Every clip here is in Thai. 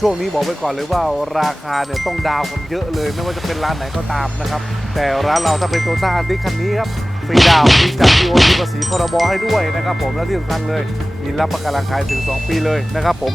ช่วงนี้บอกไปก่อนเลยว่าราคาเนี่ยต้องดาวกันเยอะเลย ไม่ว่าจะเป็นร้านไหนก็ตามนะครับ แต่ร้านเราถ้าเป็นโตต้าอันติคันนี้ครับฟรีดาวน์ฟรีจัดทีโอทีภาษีพรบให้ด้วยนะครับ ผมและที่สำคัญเลยมีรับประกันราคาถึง 2 ปีเลยนะครับผม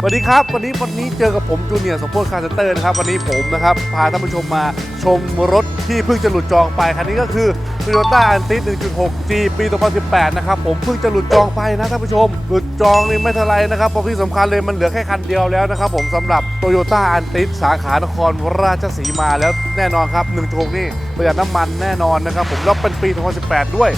สวัสดีครับ วันนี้วันนี้เจอกับผมจูเนียร์สมโพธิ์คาร์เซนเตอร์นะครับ วันนี้ผมนะครับ พาท่านผู้ชมมาชมรถที่เพิ่งจะหลุดจองไปคันนี้ก็คือ Toyota a n t i 1.6G ปี 2018 นะครับ ผมเพิ่งจะหลุดจองไปนะท่านผู้ชม หลุดจองนี่ไม่เท่าไรนะครับเพราะที่สำคัญเลยมันเหลือแค่คันเดียวแล้วนะครับผมสำหรับ Toyota a n t i สาขานครราชสีมาแล้วแน่นอนครับ 1.6 นี่ประหยัดน้ำมันแน่นอนนะครับผมแล้วเป็นปี 2018 ด้วย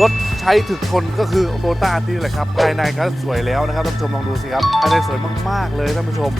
รถใช้ถึกทนก็คือ Toyota a n t i แหละครับภายในก็สวยแล้วนะครับท่านผู้ชมลองดูสิครับภายในสวยมากๆเลยท่านผู้ชม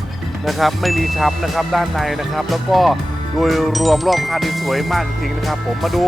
นะครับไม่มีช้ำนะครับด้านในนะครับแล้วก็ โดยรวมรอบคันที่สวยมากจริงๆนะครับ ผมมาดู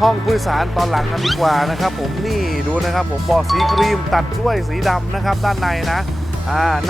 ห้องผู้โดยสารตอนหลังกันดีกว่านะครับ ผมนี่ดูนะครับ ผมเบาะสีครีมตัดด้วยสีดำนะครับ ด้านในนะ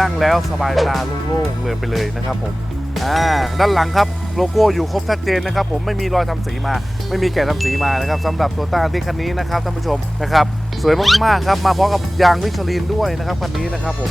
นั่งแล้วสบายตาโล่งๆเลยไปเลยนะครับ ผมด้านหลังครับโลโก้อยู่ครบชัดเจนนะครับ ผมไม่มีรอยทำสีมา ไม่มีแกะทำสีมานะครับสำหรับตัวต้าที่คันนี้นะครับท่านผู้ชมนะครับ สวยมากๆครับมาพร้อมกับยางมิชลินด้วยนะครับคันนี้นะครับผม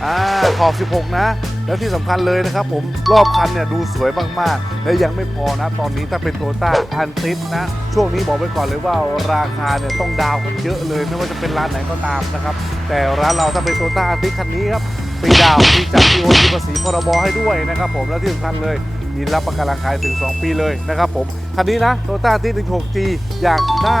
อ่าขอบ 16 นะ แล้วที่สำคัญเลยนะครับ ผมรอบคันเนี่ยดูสวยมากๆ และยังไม่พอนะ ตอนนี้ถ้าเป็นโตต้าอันติสนะ ช่วงนี้บอกไว้ก่อนเลยว่าราคาเนี่ยต้องดาวกันเยอะเลย ไม่ว่าจะเป็นร้านไหนก็ตามนะครับ แต่ร้านเราถ้าเป็นโตต้าอันติสคันนี้ครับฟรีดาวฟรีจัดทีโอทีภาษีพรบให้ด้วยนะครับผมและที่สำคัญเลยมีรับประกันราคาถึง 2 ปีเลยนะครับผม คันนี้นะโตต้าที่ 16G อยากได้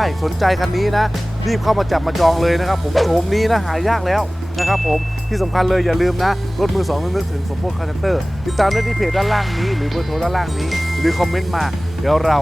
สนใจคันนี้นะ รีบเข้ามาจับมาจองเลยนะครับผมโฉมนี้นะหายากแล้ว นะครับผมที่สำคัญเลยอย่าลืมนะ รถมือสองนึกถึงสมโพธิคาร์เซนเตอร์ติดตามได้ที่เพจด้านล่างนี้ หรือเบอร์โทรด้านล่างนี้ หรือคอมเมนต์มา เดี๋ยวเรา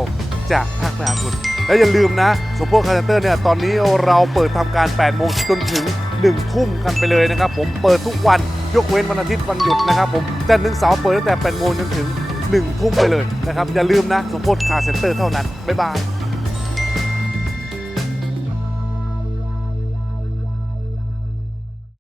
จะทักไปหาคุณและอย่าลืมนะสมโพธิคาร์เซนเตอร์เนี่ยตอนนี้เราเปิดทำการ 8 โมงจนถึง 1 ทุ่มกันไปเลยนะครับ ผมเปิดทุกวันยกเว้นวันอาทิตย์วันหยุดนะครับผมแต่ถึงเสาร์เปิดตั้งแต่ 8 โมงจนถึง 1 ทุ่มไปเลยนะครับอย่าลืมนะสมโพธิคาร์เซนเตอร์เท่านั้น บ๊ายบาย